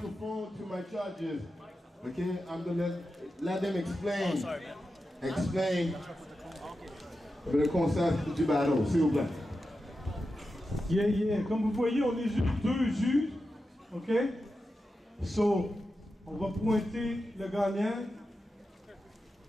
microphone to my judges. Okay, I'm gonna let, let them explain. Explain le concept du battle, s'il vous plaît. Yeah, yeah. Comme vous voyez, on est juste deux juges. OK? So, on va pointer le gagnant.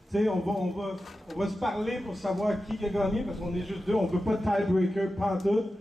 Tu sais, on va, on, va, on va se parler pour savoir qui a gagné parce qu'on est juste deux. On veut pas de tiebreaker, pantoute.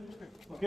OK?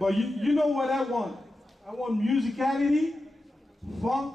But you, you know what I want. I want musicality, funk,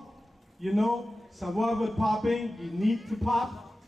you know, savoir votre popping. You need to pop.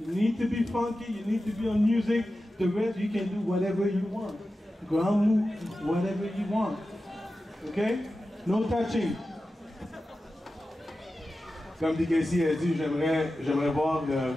You need to be funky. You need to be on music. The rest, you can do whatever you want. Ground move, whatever you want. Okay? No touching. Comme DKC a dit, j'aimerais, j'aimerais voir le-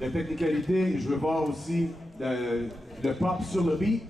la technicalité. Je veux voir aussi le, le pop sur le beat.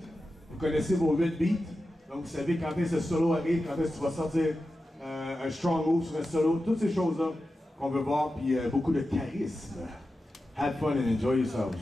Vous connaissez vos 8 beats? Donc, vous savez quand est-ce que le solo arrive, quand est-ce que tu vas sortir euh, un strong move sur un solo. Toutes ces choses-là qu'on veut voir. Puis euh, beaucoup de charisme. Have fun and enjoy yourselves.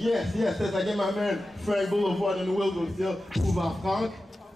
Yes, yes, yes, I get my man Frank Boulevard in the Willow still. Move our funk,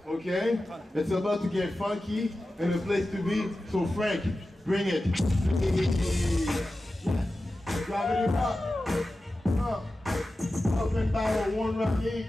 okay? It's about to get funky and a place to be. So Frank, bring it. Up. Up and battle, one round each.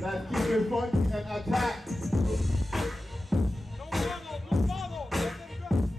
Let's keep it funky and attack. No battle, no battle.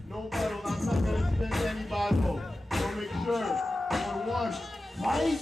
No battle. I'm not gonna spend any battle. So make sure, for one, fight!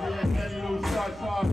Yeah, Kenny Lou starts off.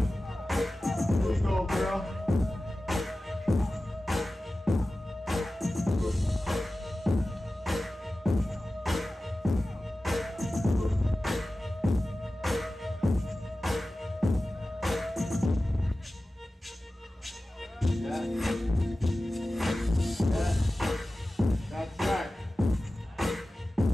Here you go, girl.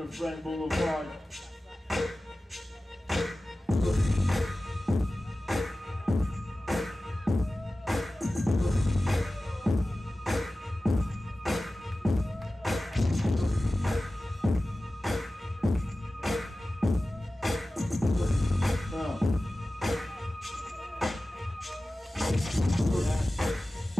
The Friend Boulevard.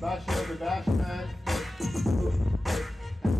Bash the dash man.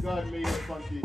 God made it funky.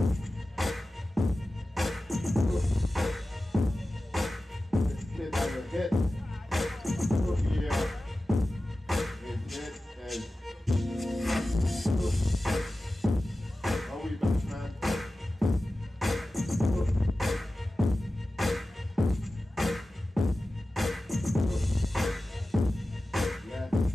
Kid has a hit.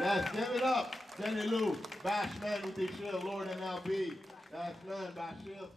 Yes, give it up. Jenny Lou, Bashman with the shield, Lord and LB. That's man, Bash the shield.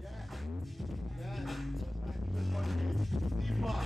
Yes. Yes. Deepak.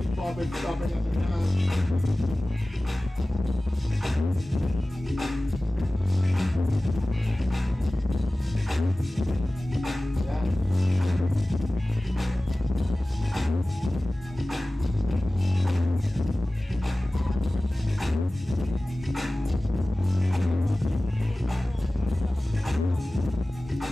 Been stopping at the time.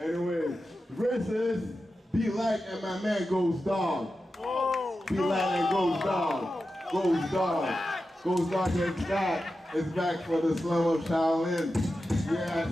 Anyway, versus Be Like and my man Goes Dog. Be Like and Goes Dog. Goes Dog. Goes Dog and Scott is back for the slum of Shaolin. Yes.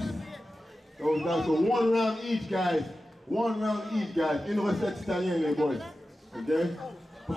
Goes Dog. So one round each, guys. One round each, guys. Une recette italienne, eh, les boys. Okay?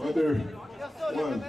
Other one.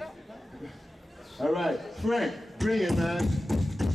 All right, Frank, bring it, man.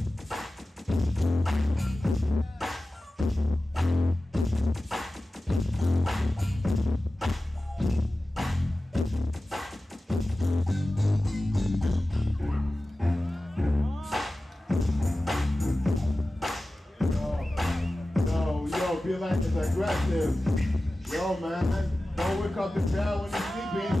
feeling is aggressive. Yo, man, don't wake up the bell when you're sleeping.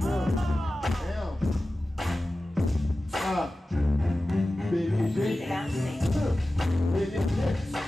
Damn. Ah. Baby, baby. Baby, baby.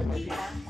And.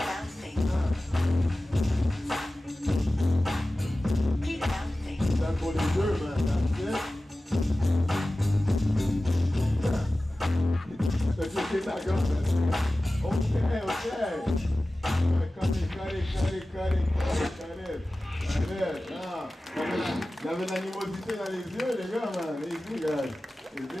Il l'animosité dans les yeux, les gars, man. Easy, guys. Easy,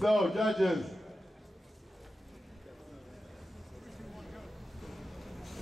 So, judges.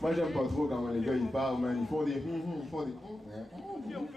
Moi j'aime pas trop quand les gars ils parlent, man. ils font des hum hum, des hum.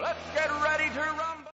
Let's get ready to rock!